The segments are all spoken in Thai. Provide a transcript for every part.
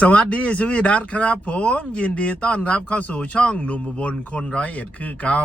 สวัสดีสวีดัตครับ ผมยินดีต้อนรับเข้าสู่ช่องหนุ่มบลคนร้อยเอ็ดคือเกา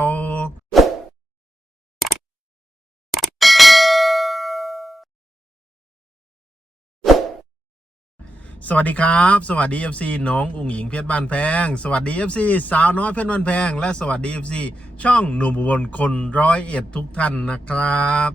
สวัสดีครับ สวัสดี FC น้องอุ๋งหญิงเพชรบ้านแพง สวัสดี FC สาวน้อยเพชรบ้านแพง และสวัสดี FC ช่องหนุ่มบลคนร้อยเอ็ดทุกท่านนะครับ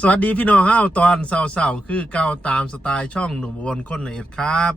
สวัสดีพี่น้องเฮ้าตอนเสาๆคือเก่าตามสไตล์ช่องหนุ่มบลคนร้อยเอ็ดครับ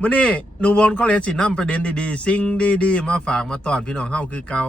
มื่อนี้หนุ่มวนเขาเลยสินำประเด็นดีๆ สิ่งดีๆ มาฝากมาตอนพี่น้องเฮาคือเก่า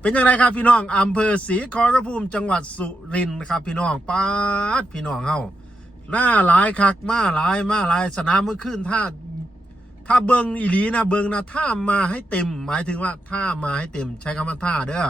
เป็นยังไงครับพี่น้องอำเภอศรีขอรภูมิจังหวัดสุรินทร์ครับพี่น้องป้าดพี่น้องเฮาหน้าหลายคักมาหลายมาหลายสนามเมื่อคืนถ้าถ้าเบิงอีหลีนะเบิงนะถ้ามาให้เต็ม หมายถึงว่าถ้ามาให้เต็ม ใช้คำว่าถ้าเด้อ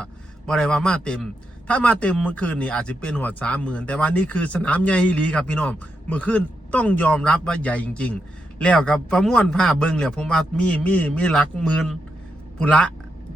บ่ได้ว่ามาเต็ม ถ้ามาเต็มเมื่อคืนนี่อาจจะเป็นหัวสามหมื่นแต่ว่านี่คือสนามใหญ่อีหลีครับพี่น้องเมื่อคืนต้องยอมรับว่าใหญ่จริง ๆ แล้วกับประมวลภาพเบิ่งแล้วผมว่ามีมีมีหลักหมื่นพุนละ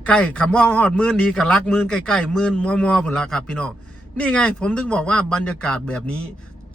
ใกล้คำมองฮอดมื่นดีกับลักมื่นใกล้ๆมื่นมัวมัวๆพุนละครับพี่น้องนี่ไง ผมถึงบอกว่าบรรยากาศแบบนี้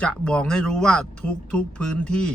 จะบอกให้รู้ว่าทุกทุกพื้นที่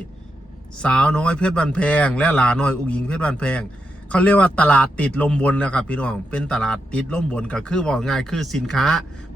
สาวน้อยเพชรบันแพง และหลาน้อยอุ๋งหญิงเพชรบันแพงเขาเรียกว่าตลาดติดลมบนนะครับพี่น้องเป็นตลาดติดลมบนก็คือบอกง่ายคือสินค้า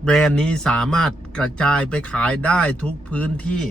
แบรนด์นี้สามารถกระจายไปขายได้ทุกพื้นที่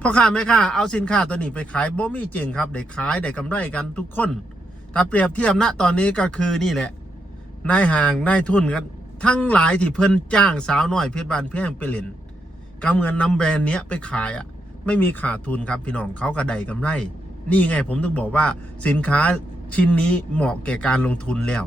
พ่อค้าแม่ค้าเอาสินค้าตัวนี้ไปขายบ่มีเจริงครับได้ขายได้กำไรกันทุกคน ถ้าเปรียบเทียบณตอนนี้ก็คือนี่แหละนายห่างนายทุนกันทั้งหลายที่เพิ่นจ้างสาวน้อยเพชรบานแพงไปเล่นก็เหมือนนำแบรนด์เนี้ยไปขายอะไม่มีขาดทุนครับพี่น้องเขาก็ได้กำไร นี่ไงผมถึงบอกว่าสินค้าชิ้นนี้เหมาะแก่การลงทุนแล้ว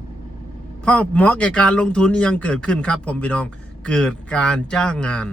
เพราะเหมาะแก่การลงทุนนี่ยังเกิดขึ้นครับ ผมพี่น้องเกิดการจ้างงาน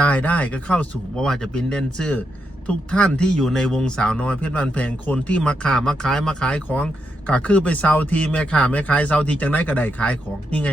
รายได้ก็เข้าสู่เพราว่าจะเป็นแดนเซอร์ทุกท่านที่อยู่ในวงสาวน้อยเพชรบานแพงคนที่มาขามาขายมาขายของก็คือไปเซาทีแม่ค้าแม่ขายเซาทีจังได้ก็ได้ขายของนี่ไง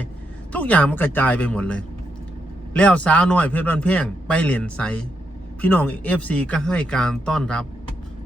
ทุกอย่างมันกระจายไปหมดเลย แล้วสาวน้อยเพชรบานแพงไปเหรียญใสพี่น้อง FC ก็ให้การต้อนรับ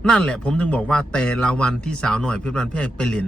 นั่นแหละผมถึงบอกว่าแต่ละวันที่สาวหน่อยเพชรบันแพงไปเล่น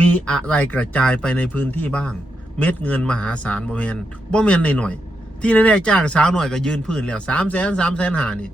มีอะไรกระจายไปในพื้นที่บ้าง เม็ดเงินมหาศาลบ่แมนบ่แมนในหน่อยๆ ที่แน่ๆจ้างสาวหน่อยก็ยืนพื้นแล้วสามแสนสามแสนหานี่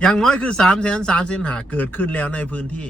อย่างน้อยคือสามแสนสามแสนหาเกิดขึ้นแล้วในพื้นที่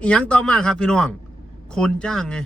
อีกอย่างต่อมาครับพี่น้อง คนจ้างไง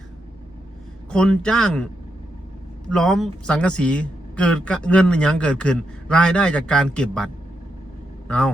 คนจ้างล้อมสังกสีเกิดเงินอย่างเกิดขึ้น รายได้จากการเก็บบัตร เอา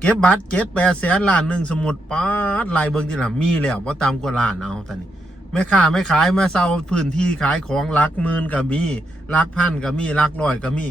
เก็บบัตรเจ็ดแปดแสนล้านหนึ่งสมุดป๊าดลายเบิ้งที่หลังมีแล้วว่าตามกว่าล้านเอาตอนนี้ แม่ค้าไม่ขายมาเซาพื้นที่ขายของหลักหมื่นก็มีหลักพันก็มีหลักร้อยก็มี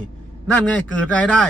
นั่นไงเกิดรายได้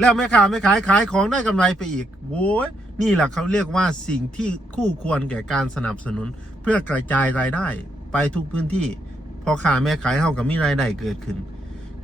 แล้วแม่ค้าไม่ขายขายของได้กำไรไปอีกโว้ยนี่แหละเขาเรียกว่าสิ่งที่คู่ควรแก่การสนับสนุน เพื่อกระจายรายได้ ไปทุกพื้นที่พอค้าแม่ขายเท่ากับมีรายได้เกิดขึ้น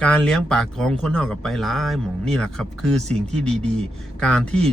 การเลี้ยงปากท้องคนเท่ากับไปหลายหมองนี่แหละครับ คือสิ่งที่ดีๆ การที่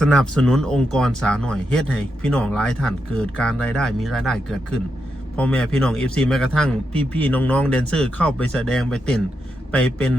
สนับสนุนองค์กรสาหน่อยเฮ็ดให้พี่น้องหลายท่านเกิดการรายได้มีรายได้เกิดขึ้น พ่อแม่พี่น้องเอฟซีแม้กระทั่งพี่ๆน้องๆแดนเซอร์เข้าไปแสดงไปเต้นไปเป็น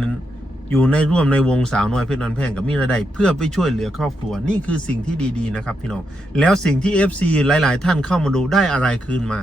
อยู่ในร่วมในวงสาวน้อยเพชรนันแพงกับมีรายได้เพื่อไปช่วยเหลือครอบครัวนี่คือสิ่งที่ดีๆนะครับพี่น้องแล้วสิ่งที่ FC หลาย ๆ ท่านเข้ามาดูได้อะไรคืนมา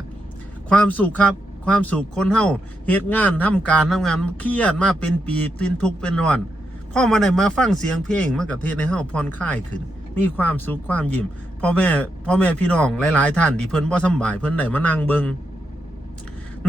ความสุขครับความสุขคนเฮาเหตุงานทำการทำงานเครียดมาเป็นปีเป็นทุกข์เป็นร้อนพ่อมาได้มาฟังเสียงเพลงมันกับเทศในเฮาผ่อนคลายขึ้น มีความสุขความยิ้มพ่อแม่พ่อแม่พี่น้องหลาย ๆ ท่านที่เพิ่นบ่สบายเพิ่นได้มานั่งเบิง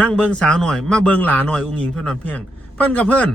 นั่งเบิงสาวหน่อย มาเบิงหลาหน่อยอุ้งหญิงเพิ่อนนอนเพียง เพิ่อนกับเพิ่อน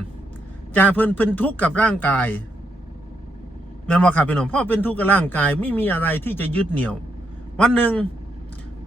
จาเพิ่อนเพิ่อนทุกข์กับร่างกายแม่นว่าครับพี่น้องพ่อเป็นทุกข์กับร่างกายไม่มีอะไรที่จะยึดเหนี่ยว วันหนึ่ง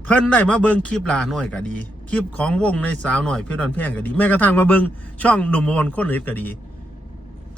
เพิ่อนได้มาเบิงคลิปหลาหน่อยก็ดี คลิปของวงในสาวหน่อยเพื่อนนอนแพงก็ดี แม้กระทั่งมาเบิงช่องหนุ่มมนคนอื่นก็ดี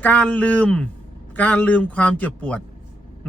การลืมการลืมความเจ็บปวด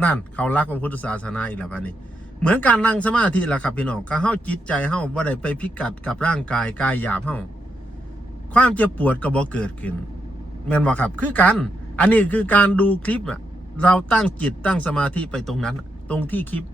นั่น เขารักของพุทธศาสนาอีกแล้วบัดนี้ เหมือนการนั่งสมาธิแหละครับพี่น้องก็เฮาจิตใจเฮาบ่ได้ไปพิกัดกับร่างกายกายหยาบเฮาความเจ็บปวดก็บ่เกิดขึ้นแม่นบ่ครับ คือกัน อันนี้คือการดูคลิปอะเราตั้งจิตตั้งสมาธิไปตรงนั้น ตรงที่คลิป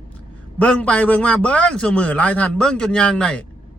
เบิ่งไปเบิ่งมาเบิ่งเสมอหลายท่านเบิ่งจนยางได้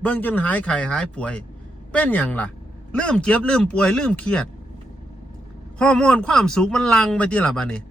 เบิ่งจนหายไข้หายป่วย เป็นอย่างล่ะลืมเจ็บลืมป่วยลืมเครียดฮอร์โมนความสุขมันลังไปที่ละบ้านี้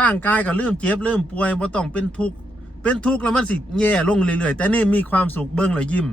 ร่างกายก็ลืมเจ็บลืมป่วยบ่ต้องเป็นทุกข์ เป็นทุกข์แล้วมันสิแย่ลงเรื่อยๆแต่นี่มีความสุขเบิ่งแล้วยิ้ม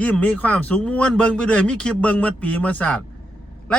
ยิ้มมีความสุขม้วนเบิ่งไปเรื่อยมีคลิปเบิ่งเมื่อปีเมื่อศาสตร์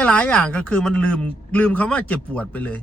หลายๆอย่างก็คือมันลืมลืมคำว่าเจ็บปวดไปเลย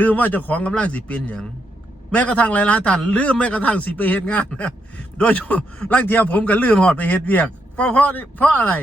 ลืมว่าเจ้าของกำลังสิเป็นอย่างแม้กระทั่งหลายๆท่านลืมแม้กระทั่งสิไปเฮ็ดงานโดยเฉพาะลังเทียผมก็ลืมหอดไปเฮ็ดเวียก เพราะเพราะเพราะอะไร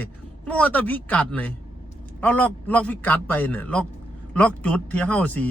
มัวต่พิกัดเลยเราล็อกล็อกพิกัดไปเนี่ยล็อกล็อกจุดที่เฮาสี่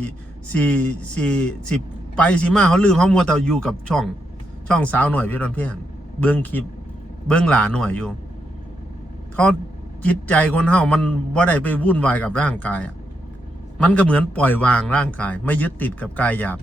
สี่สี่สิบไปสิมาเขาลืมเขามัวแต่อยู่กับช่อง ช่องสาวหน่อยพี่รอนเพียงเบื้องคลิป เบื้องหลาหน่อยอยู่เขาจิตใจคนเฮามันว่าได้ไปวุ่นวายกับร่างกายอะมันก็เหมือนปล่อยวางร่างกาย ไม่ยึดติดกับกายหยาบ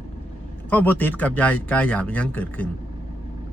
เพราะบ่ติดกับยายกายหยาบยังเกิดขึ้น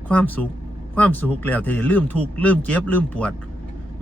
ความสุข ความสุขแล้วทีนี้ลืมทุกข์ลืมเจ็บลืมปวด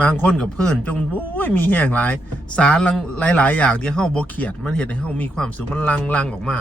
บางคนกับเพื่อนจงโอ้ยมีแห้งหลาย สารลังหลาย ๆ อย่างที่เฮาบ่เครียด มันเห็นให้เฮามีความสุขมันลังลังออกมา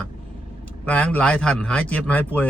หลายหลายท่านหายเจ็บหายป่วย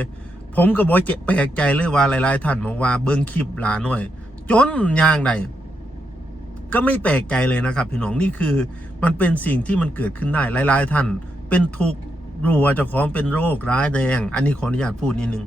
ผมก็บ่เจ็บแปลกใจเลยว่าหลายๆท่านบอกว่าเบิ่งคลิปหลาหน่อย จนย่างใดก็ไม่แปลกใจเลยนะครับพี่น้องนี่คือมันเป็นสิ่งที่มันเกิดขึ้นได้หลาย ๆ ท่าน เป็นทุกข์รู้ว่าเจ้าของเป็นโรคร้ายแรงอันนี้ขออนุญาตพูดนิดนึง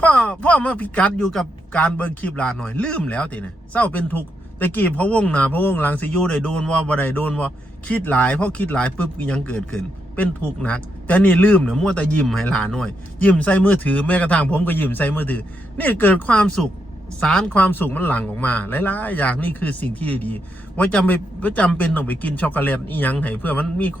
พ่อพ่อมาพิกัดอยู่กับการเบิ่งคลิปหลาหน่อยลืมแล้วติเนี่ยเศร้าเป็นทุกข์แต่กี้พะวงหนาพะวงหลังสิอยูได้โดนว่าบ่ได้โดนว่าคิดหลายพราะคิดหลายปุ๊บยังเกิดขึ้น เป็นทุกข์หนัก แต่นี่ลืมเนี่ยมัวแต่ยิ้มให้หลานหน่อย ยิ้มใส่มือถือแม้กระทั่งผมก็ยิ้มใส่มือถือ นี่เกิดความสุขสารความสุขมันหลั่งออกมาหลายๆอย่างนี่คือสิ่งที่ดีว่าจำไปว่าจำเป็นต้องไปกินช็อกโกแลตอีหยังให้เพื่อมันมีค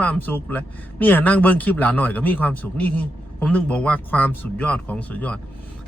วามสุขและเนี่ยนั่งเบิ้งคลิปหลานหน่อยก็มีความสุขนี่คือผมนึงบอกว่าความสุดยอดของสุดยอด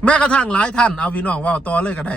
แม้กระทั่งหลายท่านเอาพี่น้องว่าต่อเลยก็ได้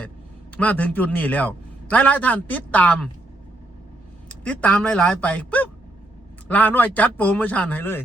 มาถึงจุดนี้แล้ว หลายๆท่านติดตาม ติดตามหลาย ๆ ไปปุ๊บ ลาหน่อยจัดโปรโมชั่นให้เลย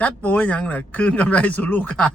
จัดโปรอหยังเนี่ยคืนกำไรสู่ลูกค้า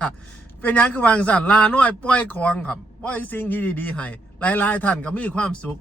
เป็นหยังคือวางสันลาน้อยปล่อยของครับปล่อยสิ่งที่ดี ๆ ให้หลายๆท่านก็มีความสุข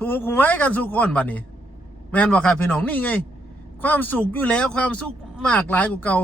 ถูกหวยกันสุกคนบัดนี้ แม่นบอกครับพี่น้องนี่ไง ความสุขอยู่แล้วความสุขมากหลายกว่าเก่า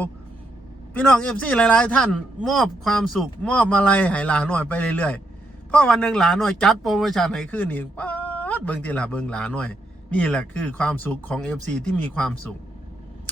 พี่น้องเอฟซีหลาย ๆ ท่านมอบความสุขมอบมาลัยให้หลาน้อยไปเรื่อยๆเพราะวันหนึ่งหลาน้อยจัดโปรโมชั่นให้ขึ้นอีกป๊าดเบิ่งทีละเบิ่งหลาน้อย นี่แหละคือความสุขของเอฟซีที่มีความสุข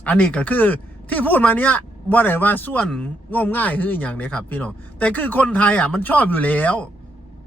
อันนี้ก็คือที่พูดมาเนี้ยบ่ได้ว่าส่วนงมง่ายคืออย่างนี้ครับ พี่น้อง แต่คือคนไทยอะมันชอบอยู่แล้ว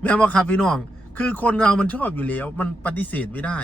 แม้ว่าครับพี่น้อง คือคนเรามันชอบอยู่แล้ว มันปฏิเสธไม่ได้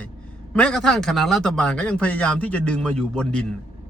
แม้กระทั่งคณะรัฐบาลก็ยังพยายามที่จะดึงมาอยู่บนดิน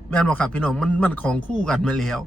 แม่นบอกครับพี่น้องมันมันของคู่กันมาแล้ว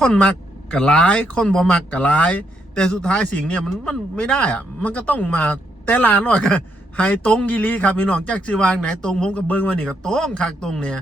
คนมักกับร้าย คนบ่มักกับร้าย แต่สุดท้ายสิ่งเนี่ยมันมันไม่ได้อะ มันก็ต้องมาแต่ลาหน่อยก็ ให้ตรงยีรีครับพี่น้องจากสิวางไหนตรงผมกับเบิ้งวันนี้ก็ตรงคักตรงเนี่ย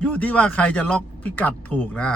อยู่ที่ว่าใครจะล็อกพิกัดถูกนะ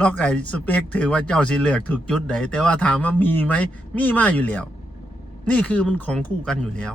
ล็อกไอ้สเปคถือว่าเจ้าสิเลือกถูกจุดไหนแต่ว่าถามว่ามีไหมมีมาอยู่แล้ว นี่คือมันของคู่กันอยู่แล้ว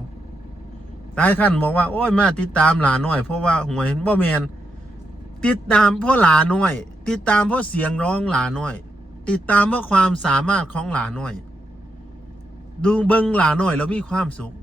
หลายท่านบอกว่าโอ้ยมาติดตามหลาน้อย เพราะว่าหวยบ่แมนติดตามเพราะหลาน้อย ติดตามเพราะเสียงร้องหลาน้อย ติดตามเพราะความสามารถของหลาน้อย ดูเบิงหลาน้อยแล้วมีความสุข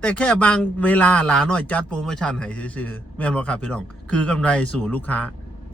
แต่แค่บางเวลาหลาน้อยจัดโปรโมชั่นให้ซื้อๆแม่นบ่ครับพี่น้อง คือกำไรสู่ลูกค้า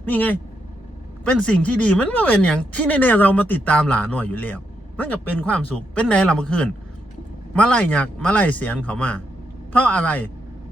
นี่ไง เป็นสิ่งที่ดีมันไม่เป็นอย่างที่แน่ๆเรามาติดตามหลาน้อยอยู่แล้วนั่นก็เป็นความสุขเป็นไงเราเมื่อคืนมาไล่หยักมาไล่เสียงเขามา เพราะอะไร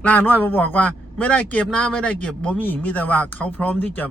หลาน้อยมาบอกว่า ไม่ได้เก็บหนะไม่ได้เก็บบ่มีมีแต่ว่าเขาพร้อมที่จะ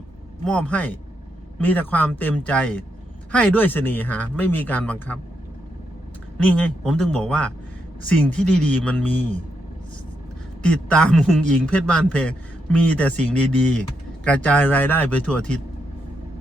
มอบให้ มีแต่ความเต็มใจ ให้ด้วยเสน่หาไม่มีการบังคับ นี่ไง ผมถึงบอกว่า สิ่งที่ดีๆ มันมี ติดตามมุงอิงเพชรบ้านเพลงมีแต่สิ่งดีๆ กระจายรายได้ไปทั่วทิศ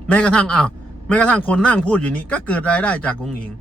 แม้กระทั่งอ้าวแม้กระทั่งคนนั่งพูดอยู่นี้ก็เกิดรายได้จากมุงอิง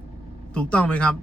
ถูกต้องไหมครับ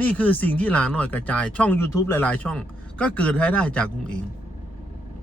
นี่คือสิ่งที่หลานหน่อยกระจาย ช่อง YouTube หลาย ๆ ช่อง ก็เกิดรายได้จากอุงอิง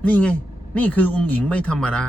นี่ไง นี่คืออุงอิงไม่ธรรมดา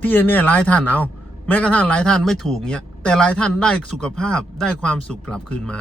ที่เนี่ยหลายท่านเอา แม้กระทั่งหลายท่านไม่ถูกเนี้ยแต่หลายท่านได้สุขภาพได้ความสุขกลับคืนมา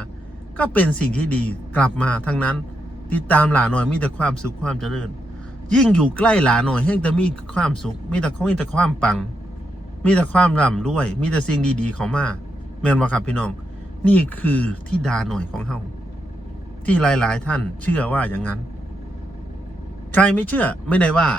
ก็เป็นสิ่งที่ดีกลับมาทั้งนั้น ติดตามหลาหน่อยมีแต่ความสุขความเจริญ ยิ่งอยู่ใกล้หลาหน่อยแห่งจะมีความสุขมีแต่เขามีแต่ความปัง มีแต่ความร่ำด้วย มีแต่สิ่งดีๆเขามาแม่นว่าครับพี่น้อง นี่คือที่ดาหน่อยของเฮาที่หลายๆท่านเชื่อว่าอย่างนั้น ใครไม่เชื่อไม่ได้ว่า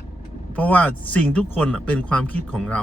เพราะว่าสิ่งทุกคนเป็นความคิดของเรา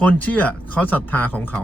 คนเชื่อเขาศรัทธาของเขา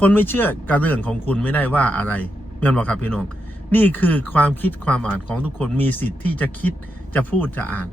คนไม่เชื่อกรเรื่องของคุณไม่ได้ว่าอะไร เม่นบอกครับพี่น้อง นี่คือความคิดความอ่านของทุกคนมีสิทธิ์ที่จะคิดจะพูดจะอ่าน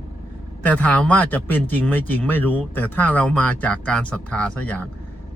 แต่ถามว่าจะเป็นจริงไม่จริงไม่รู้ แต่ถ้าเรามาจากการศรัทธาสักอย่าง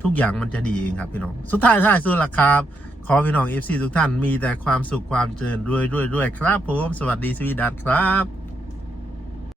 ทุกอย่างมันจะดีเองครับพี่น้อง สุดท้ายท้ายสุดละครับ ขอพี่น้องเอฟซีทุกท่านมีแต่ความสุขความเจริญรวยรวยรวยครับผม สวัสดีสวีดัตครับ